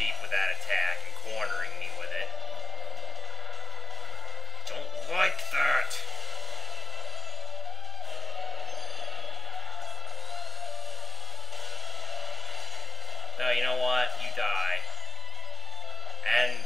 cheap with that attack and cornering me with it. Don't like that. No, you know what? You die. And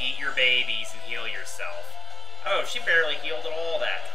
eat your babies and heal yourself. Oh, she barely healed at all that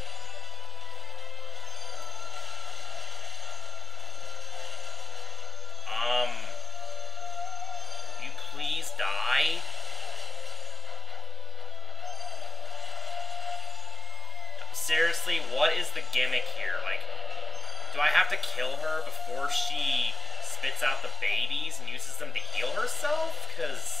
she spits out the babies and uses them to heal herself? Because...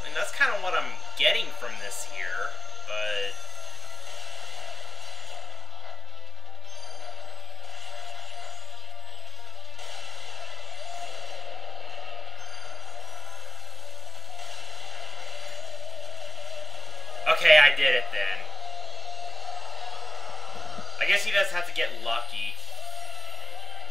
I mean, that's kind of what I'm getting from this here, but...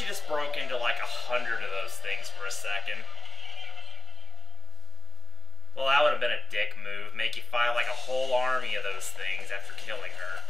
she just broke into like a hundred of those things for a second. Well, that would have been a dick move. Make you fight like a whole army of those things after killing her.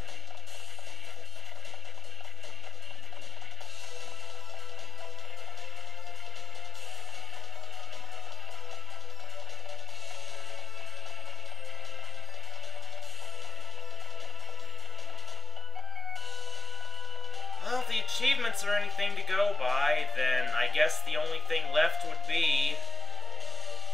Well, if the achievements are anything to go by, then I guess the only thing left would be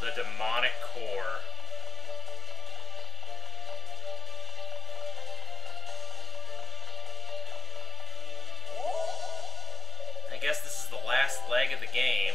the demonic core. I guess this is the last leg of the game.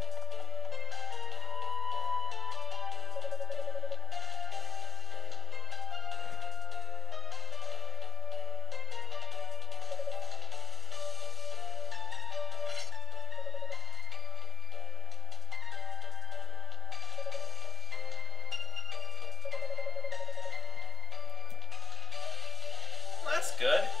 Good.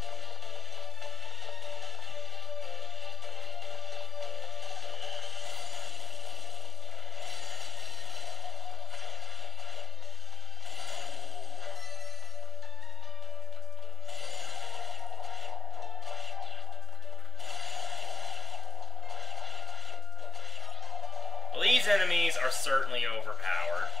Enemies are certainly overpowered.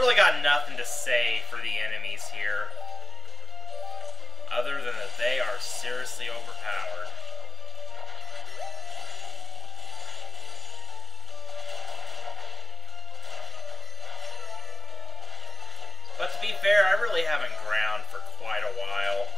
Really got nothing to say for the enemies here. Other than that they are seriously overpowered. But to be fair, I really haven't ground for quite a while.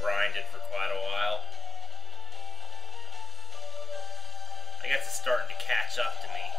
grinded for quite a while. I guess it's starting to catch up to me.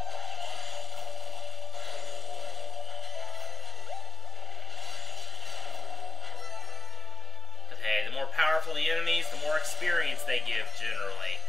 Experience they give, generally.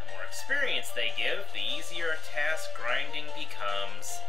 The more experience they give, the easier a task grinding becomes.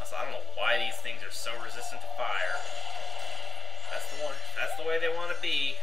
Also, I don't know why these things are so resistant to fire. That's the one. That's the way they want to be.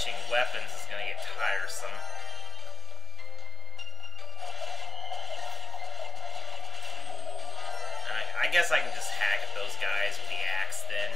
Switching weapons is going to get tiresome. I, I guess I can just hack at those guys with the axe then.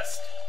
I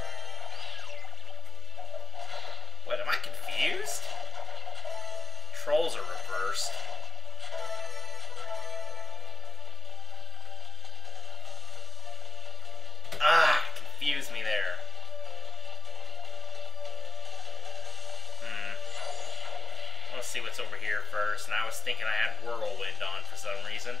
was thinking I had Whirlwind on for some reason.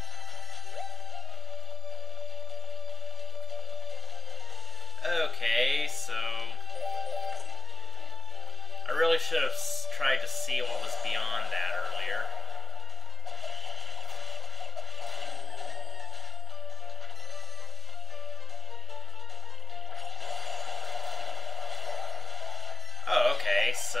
So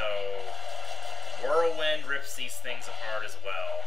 Whirlwind rips these things apart as well.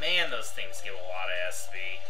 Man, those things give a lot of SP.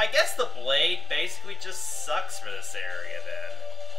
I guess the blade basically just sucks for this area then.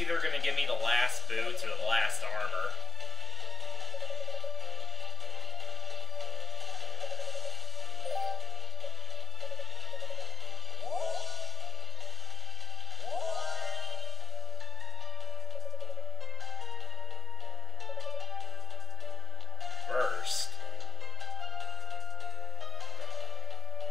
Either going to give me the last boots or the last armor.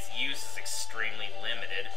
its use is extremely limited.